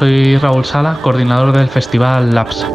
soy Raúl Sala, coordinador del festival Labs.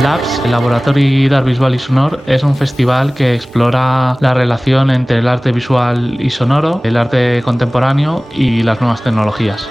Labs, el Laboratorio d'Art Visual y Sonor, es un festival que explora la relación entre el arte visual y sonoro, el arte contemporáneo y las nuevas tecnologías.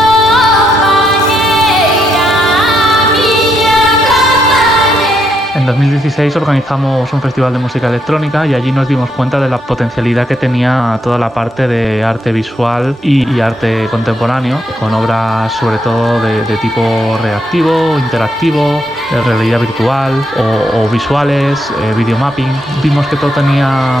2016 organizamos un festival de música electrónica y allí nos dimos cuenta de la potencialidad que tenía toda la parte de arte visual y, arte contemporáneo, con obras sobre todo de, tipo reactivo, interactivo, de realidad virtual o, visuales, eh, videomapping. Vimos que todo tenía,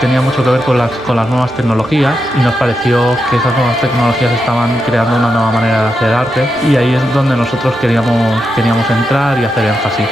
tenía mucho que ver con las, con las nuevas tecnologías y nos pareció que esas nuevas tecnologías estaban creando una nueva manera de hacer arte y ahí es donde nosotros queríamos, queríamos entrar y hacer énfasis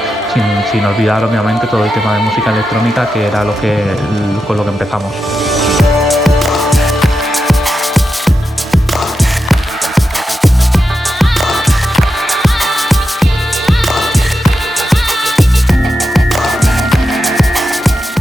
sin, olvidar obviamente todo el tema de música electrónica que era con lo que empezamos.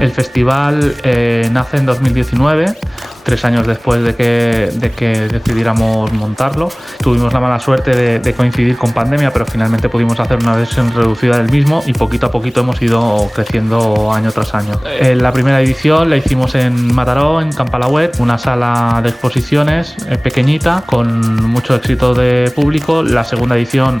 El festival eh, nace en 2019 tres años después de que, de que decidiéramos montarlo. Tuvimos la mala suerte de, coincidir con pandemia, pero finalmente pudimos hacer una versión reducida del mismo y poquito a poquito hemos ido creciendo año tras año. En la primera edición la hicimos en Mataró, en Campalagüet, una sala de exposiciones eh, pequeñita con mucho éxito de público. La segunda edición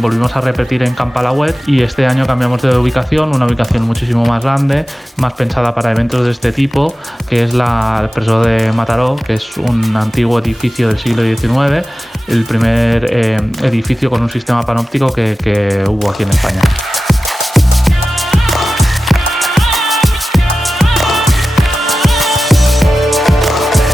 volvimos a repetir en Campalagüet y este año cambiamos de ubicación, una ubicación muchísimo más grande, más pensada para eventos de este tipo, que es la el preso de Mataró que es un antiguo edificio del siglo XIX, el primer eh, edificio con un sistema panóptico que hubo aquí en España.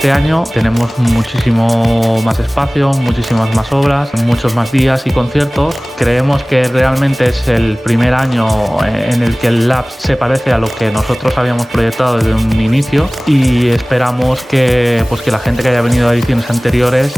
Este año tenemos muchísimo más espacio, muchísimas más obras, muchos más días y conciertos. Creemos que realmente es el primer año en el que el Lab se parece a lo que nosotros habíamos proyectado desde un inicio y esperamos que, pues que la gente que haya venido a ediciones anteriores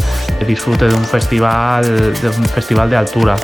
disfrute de un festival, de un festival de altura.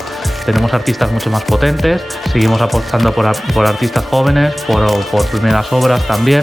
Tenemos artistas mucho más potentes, seguimos apostando por, artistas jóvenes, por, por primeras obras también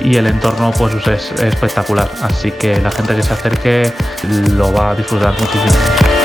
y el entorno pues es espectacular. Así que la gente que se acerque lo va a disfrutar muchísimo.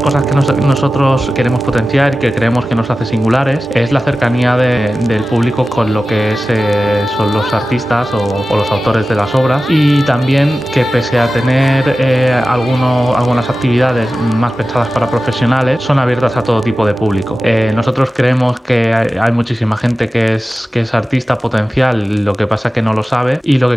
Cosas que nosotros queremos potenciar y que creemos que nos hace singulares es la cercanía del público con lo que eh, son los artistas o, los autores de las obras y también que pese a tener eh, algunas actividades más pensadas para profesionales son abiertas a todo tipo de público. Eh, nosotros creemos que hay, muchísima gente que es, que es artista potencial, lo que pasa que no lo sabe y lo que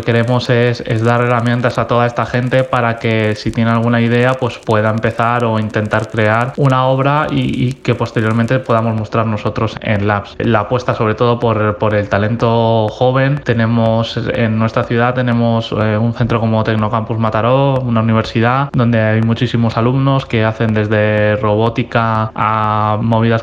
queremos es, es dar herramientas a toda esta gente para que si tiene alguna idea pues pueda empezar o intentar crear una obra y, que posteriormente podamos mostrar nosotros en Labs. La apuesta sobre todo por, por el talento joven. Tenemos en nuestra ciudad tenemos eh, un centro como Tecnocampus Mataró, una universidad donde hay muchísimos alumnos que hacen desde robótica a movidas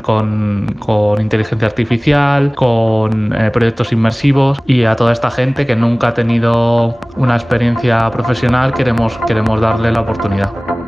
con, con inteligencia artificial, con eh, proyectos inmersivos y a toda esta gente que nunca ha tenido una experiencia profesional queremos, queremos darle la oportunidad.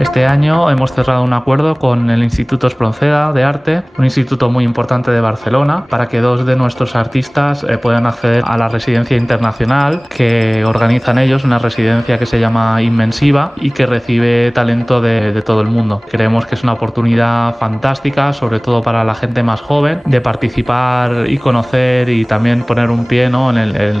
Este año hemos cerrado un acuerdo con el Instituto Espronceda de Arte, un instituto muy importante de Barcelona, para que dos de nuestros artistas eh, puedan acceder a la residencia internacional que organizan ellos, una residencia que se llama Inmensiva y que recibe talento de, todo el mundo. Creemos que es una oportunidad fantástica, sobre todo para la gente más joven, de participar y conocer y también poner un pie en,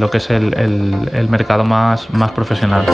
lo que es el, mercado más profesional.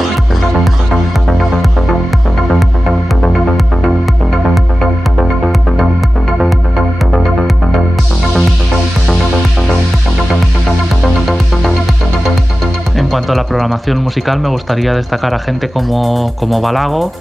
Cuanto la programación musical, me gustaría destacar a gente como, como Balago,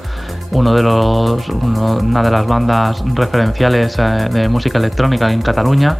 una de las bandas referenciales eh, de música electrónica en Cataluña,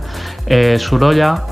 eh, Suroya,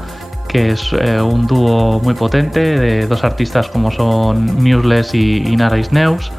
que es eh, un dúo muy potente de dos artistas como son Museless y, y Narais Neus,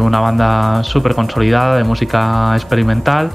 una banda súper consolidada de música experimental,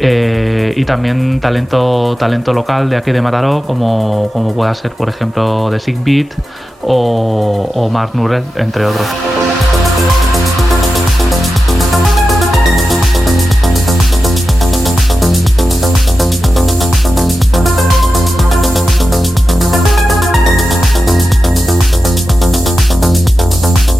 eh, y también talento, talento local de aquí de Mataró, como, como pueda ser, por ejemplo, Sick Beat o, o Mark Nurel, entre otros.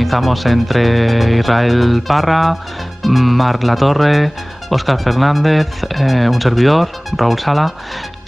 Entre Israel Parra, Marc Latorre, Óscar Fernández, eh, un servidor, Raúl Sala,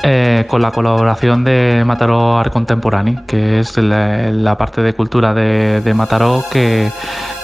eh, con la colaboración de Mataró Art Contemporáneo, que es la, parte de cultura de, de Mataró que,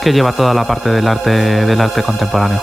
que, lleva toda la parte del arte, del arte contemporáneo.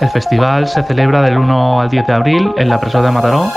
El festival se celebra del 1 al 10 de abril en la Presó de Mataró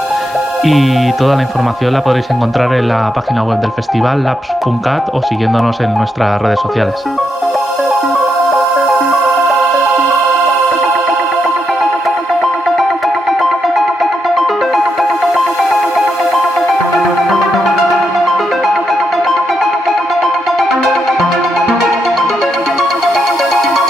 y toda la información la podréis encontrar en la página web del festival labs.cat o siguiéndonos en nuestras redes sociales.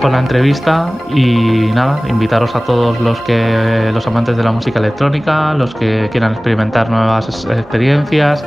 Por la entrevista y nada, invitaros a todos los que los amantes de la música electrónica, los que quieran experimentar nuevas experiencias,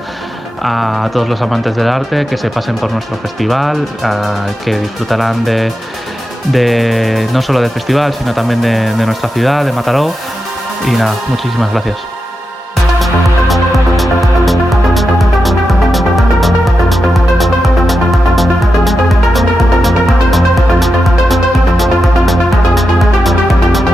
a todos los amantes del arte que se pasen por nuestro festival, que disfrutarán de, no solo del festival, sino también de nuestra ciudad, de Mataró. Y nada, muchísimas gracias.